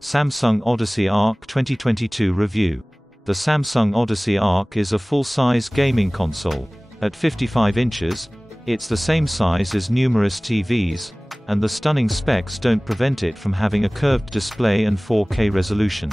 Samsung Odyssey Ark 2022 Review. The Samsung Odyssey Ark is a full-size gaming console. At 55 inches, it's the same size as numerous TVs, and the stunning specs don't prevent it from having a curved display and 4K resolution.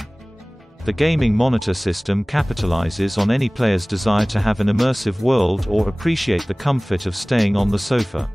The gaming monitor system capitalizes on any player's desire to have an immersive world or appreciate the comfort of staying on the sofa.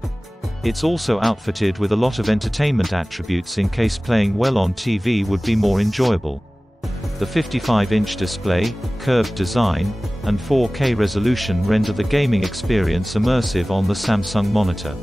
It's also outfitted with a lot of entertainment attributes in case playing well on TV would be more enjoyable. The 55-inch display, curved design, and 4K resolution render the gaming experience immersive on the Samsung monitor.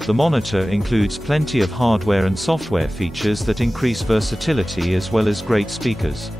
The monitor includes plenty of hardware and software features that increase versatility as well as great speakers.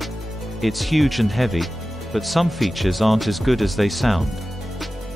It's huge and heavy, but some features aren't as good as they sound.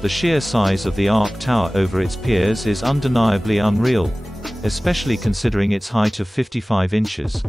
The sheer size of the Ark Tower over its peers is undeniably unreal, especially considering its height of 55 inches.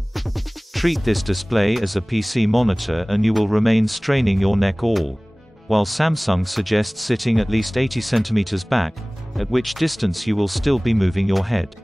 Treat this display as a PC monitor and you will remain straining your neck all. While Samsung suggests sitting at least 80 centimeters back, at which distance you will still be moving your head.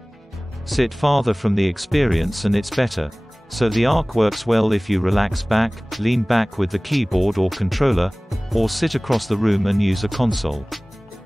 Sit farther from the experience and it's better. So the Ark works well if you relax back, lean back with the keyboard or controller, or sit across the room and use a console.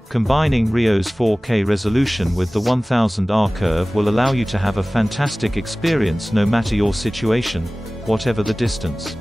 Combining Rio's 4K resolution with the 1000R curve will allow you to have a fantastic experience no matter your situation, whatever the distance.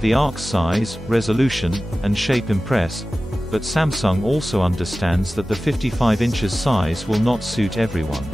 The Ark's size, resolution, and shape impress, but Samsung also understands that the 55 inches size will not suit everyone.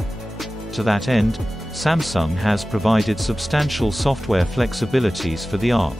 To that end, Samsung has provided substantial software flexibilities for the Ark.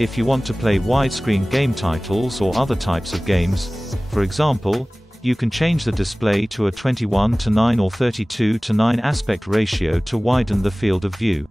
If you want to play widescreen game titles or other types of games, for example, you can change the display to a 21 to 9 or 32 to 9 aspect ratio to widen the field of view.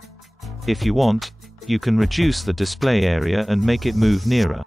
If you want, you can reduce the display area and make it move nearer.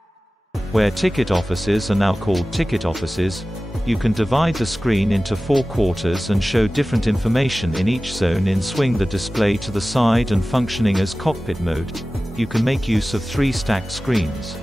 Where ticket offices are now called ticket offices, you can divide the screen into four quarters and show different information in each zone in swing the display to the side and functioning as cockpit mode. You can make use of three stacked screens.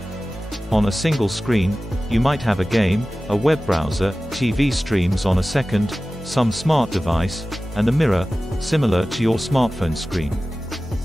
On a single screen, you might have a game, a web browser, TV streams on a second, some smart device, and a mirror, similar to your smartphone screen.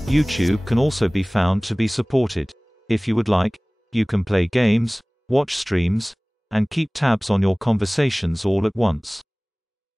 YouTube can also be found to be supported. If you would like, you can play games, watch streams, and keep tabs on your conversations all at once.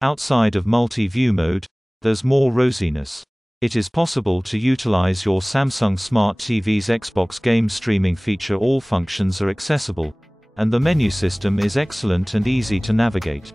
Outside of multi-view mode, there's more rosiness. It is possible to utilize your Samsung Smart TV's Xbox game streaming feature all functions are accessible, and the menu system is excellent and easy to navigate.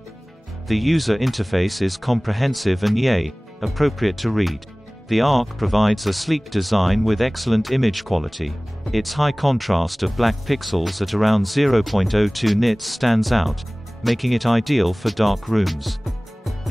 The user interface is comprehensive and yay, appropriate to read. The Ark provides a sleek design with excellent image quality. Its high contrast of black pixels at around 0.02 nits stands out, making it ideal for dark rooms.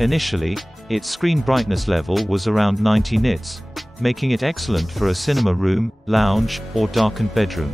Initially, its screen brightness level was around 90 nits, making it excellent for a cinema room, lounge, or darkened bedroom.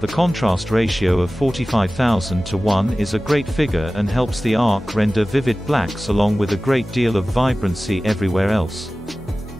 The contrast ratio of 45,000 to 1 is a great figure and helps the Ark render vivid blacks along with a great deal of vibrancy everywhere else.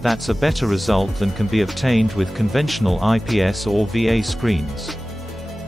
That's a better result than can be obtained with conventional IPS or VA screens.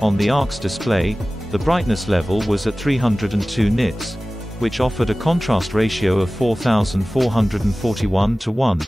On the Ark's display, the brightness level was at 302 nits, which offered a contrast ratio of 4441 to 1,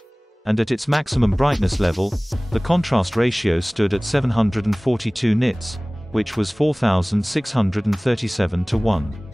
and at its maximum brightness level, the contrast ratio stood at 742 nits, which was 4637 to 1.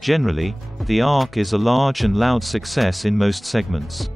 Generally, the Ark is a large and loud success in most segments.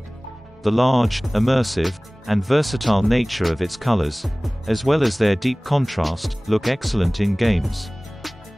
The large, immersive, and versatile nature of its colors, as well as their deep contrast, look excellent in games.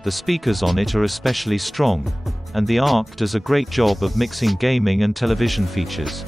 The speakers on it are especially strong, and the Ark does a great job of mixing gaming and television features.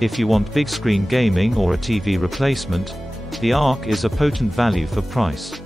If you want big screen gaming or a TV replacement, the Ark is a potent value for price.